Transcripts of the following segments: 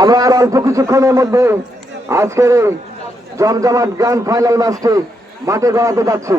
আমরা আর অল্প কিছুক্ষণের মধ্যে আজকের এই জমজমাট গ্র্যান্ড ফাইনাল ম্যাচটি মাঠে গড়াতে যাচ্ছি।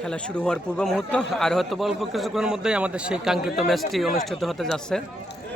খেলা শুরু হওয়ার পূর্ব মুহূর্ত আর হয়তো অল্প কিছুক্ষণের মধ্যেই আমাদের সেই কাঙ্ক্ষিত ম্যাচটি অনুষ্ঠিত হতে যাচ্ছে।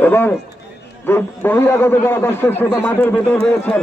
এবং বহিরাগত যারা দর্শক শ্রোতা মাঠের ভেতর রয়েছেন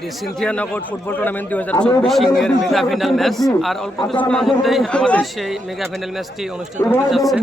the Nagar knockout football tournament দুই হাজার চব্বিশ এর মেগা ফাইনাল ম্যাচ আর অল্প কিছুক্ষণের মধ্যেই আমাদের সেই মেগা ফাইনাল ম্যাচটি অনুষ্ঠিত হতে যাচ্ছে।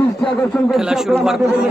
খেলা শুরু হওয়ার পূর্ব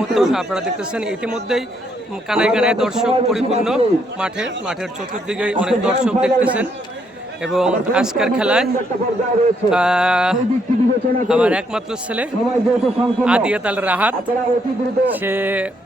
আপনারা দেখতেছেন। ইতিমধ্যেই কানায় কানায় দর্শক পরিপূর্ণ। মাঠে, মাঠের চতুর্দিকে অনেক দর্শক দেখতেছেন। এবং আজকের খেলায় আমার একমাত্র ছেলে আদিয়াত আল রাহাত সে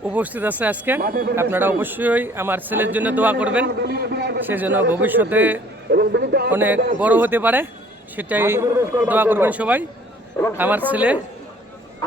উপস্থিত আছে আজকে। আপনারা অবশ্যই আমার ছেলের জন্য দোয়া করবেন সে যেন ভবিষ্যতে অনেক বড় হতে পারে সেটাই দোয়া করবেন সবাই। আমার ছেলে।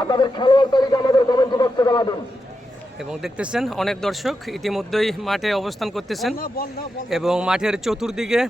আপনাদের খেলোয়াড় তালিকা আমাদের কমেন্ট বক্সে জানাবেন। এবং দেখতেছেন অনেক দর্শক ইতিমধ্যেই মাঠে অবস্থান করতেছেন এবং মাঠের চতুর্দিকে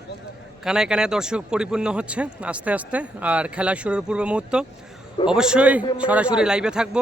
কানায় কানায় দর্শক পরিপূর্ণ হচ্ছে আস্তে আস্তে, আর খেলা শুরুর পূর্ব মুহূর্ত। অবশ্যই সরাসরি লাইভে থাকব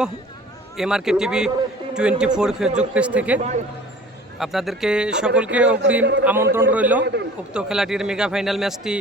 MRK TV twenty four Facebook page থেকে। আপনাদেরকে সকলকে অগ্রিম আমন্ত্রণ রইল উক্ত খেলাটির মেগা ফাইনাল ম্যাচটি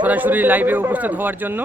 সরাসরি লাইভে উপস্থিত হওয়ার জন্য।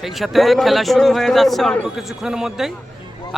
সেই সাথে খেলা শুরু হয়ে যাচ্ছে অল্প কিছুক্ষণের মধ্যেই।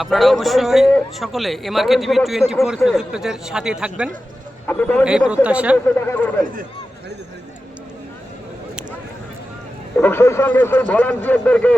আপনারা অবশ্যই সকলে MRK TV twenty four Facebook পেজের সাথেই থাকবেন। এই প্রত্যাশা? এবং সেই সঙ্গে সেই ভলান্টিয়ারদেরকে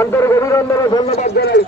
আন্তরিক অভিনন্দন ও ধন্যবাদ জানাই।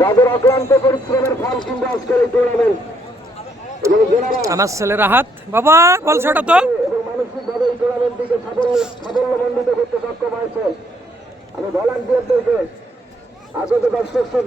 যাদের অক্লান্ত পরিশ্রমের ফল কিন্তু আজকের এই টুর্নামেন্ট আমার ছেলে রাহাত বাবা বল ছটা তো। মানসিকভাবে এই টুর্নামেন্টটিকে সাফল্য সাফল্যমণ্ডিত করতে সক্ষম আমি ভলান্টিয়ারদেরকে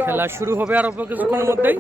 খেলা শুরু হবে আর অল্প কিছুক্ষণের মধ্যেই।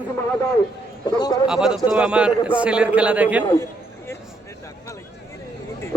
আপাতত আমার ছেলের খেলা দেখেন।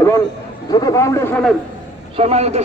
এবং যুব ফাউন্ডেশনের সম্মানিত